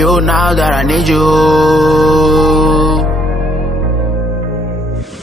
you now that I need you.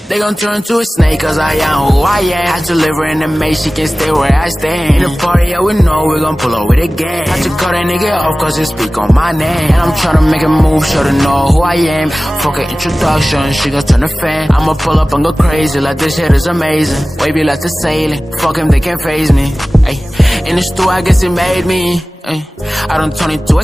They gon' turn to a snake cause I am who I am. I deliver in the maze, she can stay where I stand. In the party, yeah, we know we gon' pull up with a gang. I just cut that nigga off cause he speak on my name. And I'm tryna make a move, sure to know who I am. Fuck an introduction, she gon' turn a fan. I'ma pull up and go crazy, like this shit is amazing. Wavy like the sailing, fuck him, they can't phase me. Ay. In the store, I guess it made me. Ay. I done turned into a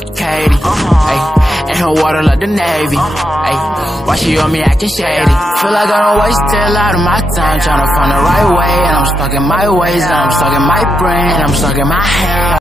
Katie. Uh-huh. Ay. And her water like the Navy. Uh-huh. Ay. Why she on me acting shady? Feel like I don't waste a lot of my time trying to find the right way. And I'm stuck in my ways, and I'm stuck in my brain, and I'm stuck in my head.